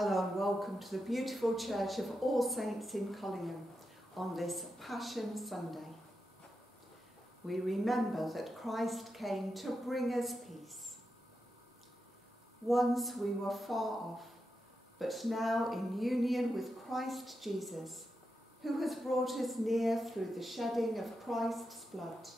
Hello and welcome to the beautiful Church of All Saints in Collingham on this Passion Sunday. We remember that Christ came to bring us peace. Once we were far off, but now in union with Christ Jesus, who has brought us near through the shedding of Christ's blood.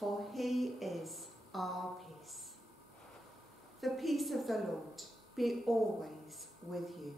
For he is our peace. The peace of the Lord be always with you.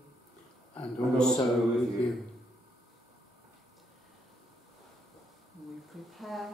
And also with you. We prepare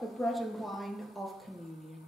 the bread and wine of communion.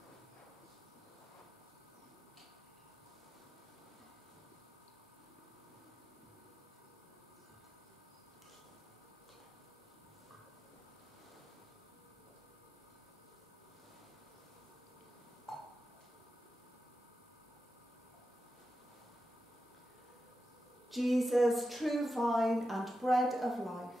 Jesus, true vine and bread of life,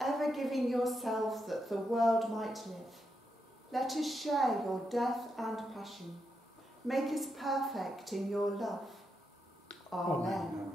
ever giving yourself that the world might live. Let us share your death and passion. Make us perfect in your love. Amen. Amen.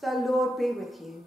The Lord be with you.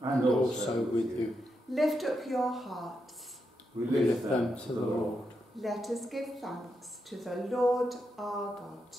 And also with you. Lift up your hearts. We lift them to the Lord. Let us give thanks to the Lord our God.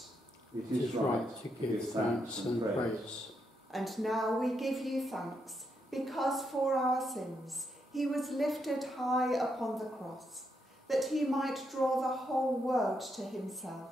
It is right to give thanks and praise. And now we give you thanks, because for our sins he was lifted high upon the cross, that he might draw the whole world to himself,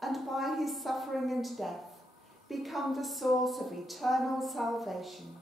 and by his suffering and death become the source of eternal salvation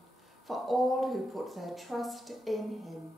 for all who put their trust in him.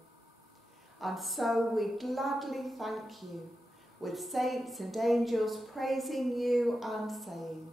And so we gladly thank you, with saints and angels praising you and saying,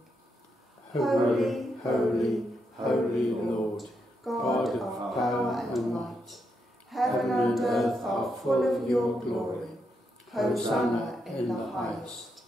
Holy, holy, holy Lord, God of power and might. Heaven and earth are full of your glory. Hosanna in the highest.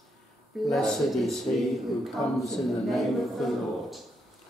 Blessed is he who comes in the name of the Lord.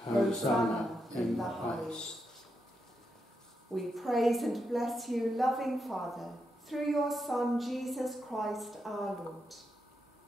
Hosanna in the highest. We praise and bless you, loving Father, through your Son, Jesus Christ our Lord.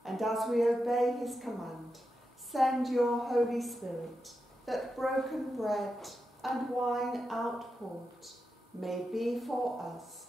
And as we obey his command, send your Holy Spirit, that broken bread and wine outpoured may be for us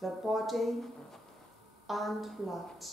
the body and blood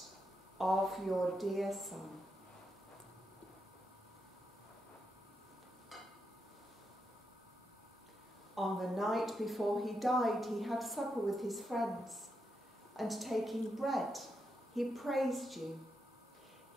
of your dear Son. On the night before he died, he had supper with his friends, and taking bread, he praised you.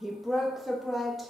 He broke the bread,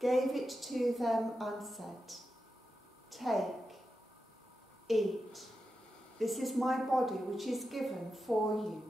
gave it to them, and said, Take, eat. This is my body, which is given for you.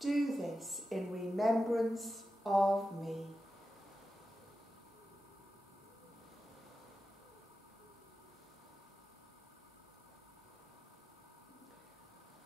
Do this in remembrance of me.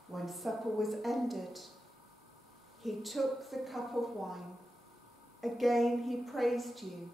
When supper was ended, he took the cup of wine. Again he praised you,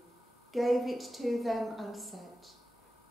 gave it to them, and said,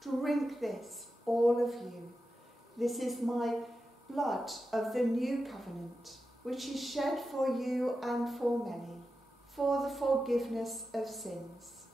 Drink this, all of you. This is my blood of the new covenant, which is shed for you and for many, for the forgiveness of sins.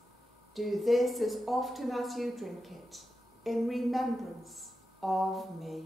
Do this as often as you drink it, in remembrance of me.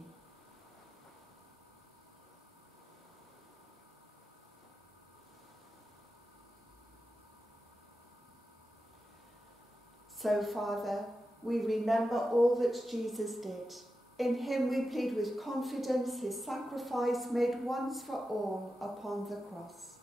So, Father, we remember all that Jesus did. In him we plead with confidence his sacrifice made once for all upon the cross,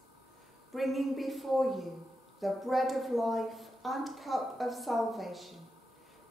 bringing before you the bread of life and cup of salvation.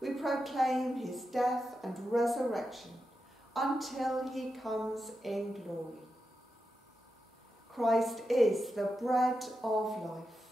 We proclaim his death and resurrection until he comes in glory. Christ is the bread of life.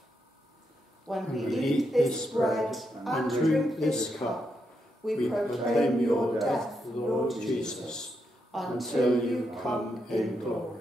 When we eat this bread and drink this cup, we proclaim your death, Lord Jesus, until you come in glory.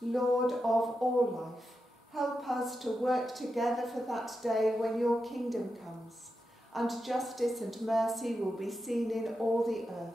Lord of all life, help us to work together for that day when your kingdom comes, and justice and mercy will be seen in all the earth.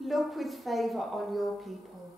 Look with favour on your people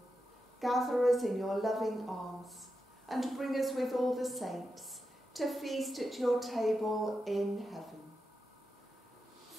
gather us in your loving arms and bring us with all the saints to feast at your table in heaven.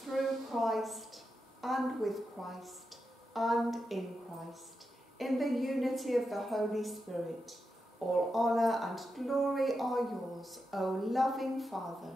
Through Christ and with Christ and in Christ, in the unity of the Holy Spirit, all honour and glory are yours, O loving Father,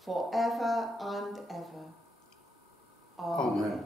for ever and ever. Amen. Amen.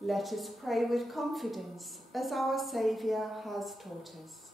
Let us pray with confidence as our Saviour has taught us.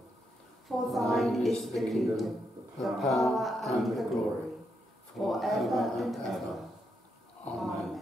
For thine is the kingdom, the power, and the glory, for ever and ever. Amen.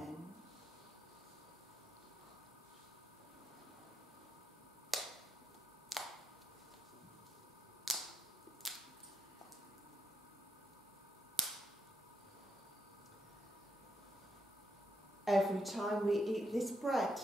Every time we eat this bread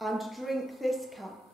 and drink this cup,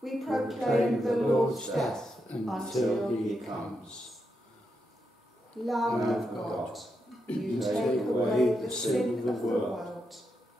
we proclaim the Lord's death until he comes. Lamb of God, you take away the sin of the world.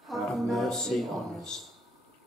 Have mercy on us.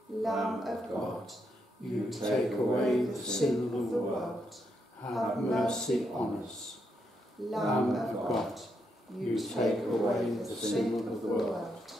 Lamb of God, You take away the sin of the world. Have mercy on us. Lamb of God, you take away the sin of the world.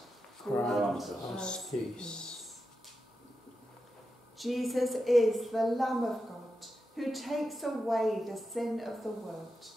Grant us peace. Jesus is the Lamb of God who takes away the sin of the world.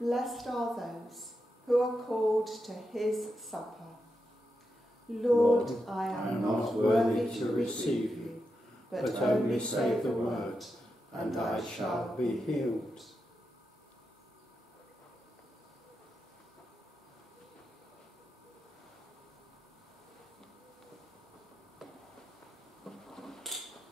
Blessed are those who are called to his supper. Lord, I I am am not worthy to receive you, But only say the word, and I shall be healed.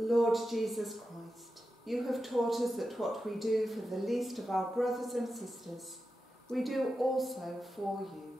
Lord Jesus Christ, you have taught us that what we do for the least of our brothers and sisters, we do also for you.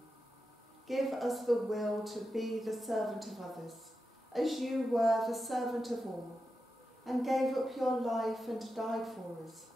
Give us the will to be the servant of others, as you were the servant of all, and gave up your life and died for us,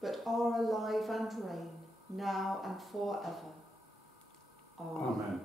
but are alive and reign, now and forever. Amen. Amen.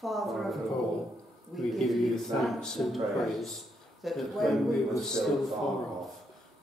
Father of all, we give you thanks and praise that when we were still far off,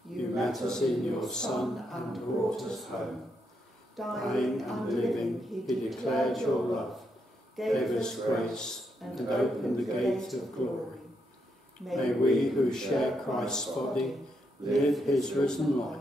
you met us in your Son and brought us home. Dying and living, he declared your love, gave us grace, and opened the gate of glory. May we who share Christ's body live his risen life.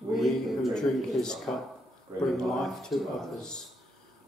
We who drink his cup bring life to others.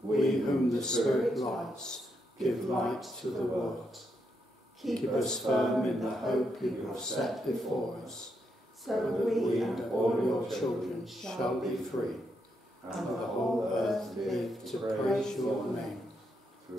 We whom the Spirit lights give light to the world. Keep us firm in the hope you have set before us, so that we and all your children shall be free, and the whole earth live to praise your name.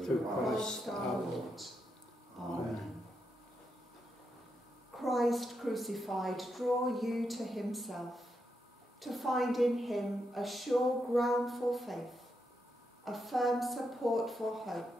Through Christ our Lord. Amen. Christ crucified draw you to himself, to find in him a sure ground for faith, a firm support for hope,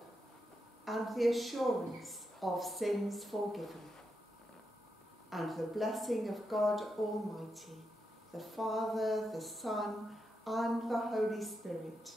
and the assurance of sins forgiven. And the blessing of God Almighty, the Father, the Son, and the Holy Spirit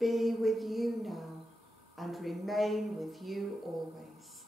be with you now and remain with you always.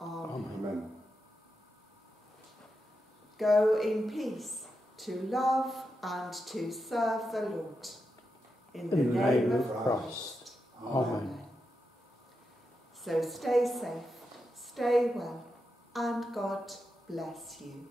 Amen. Amen. Go in peace to love and to serve the Lord. In the, In the name, name of Christ. Christ. Amen. So stay safe, stay well, and God bless you.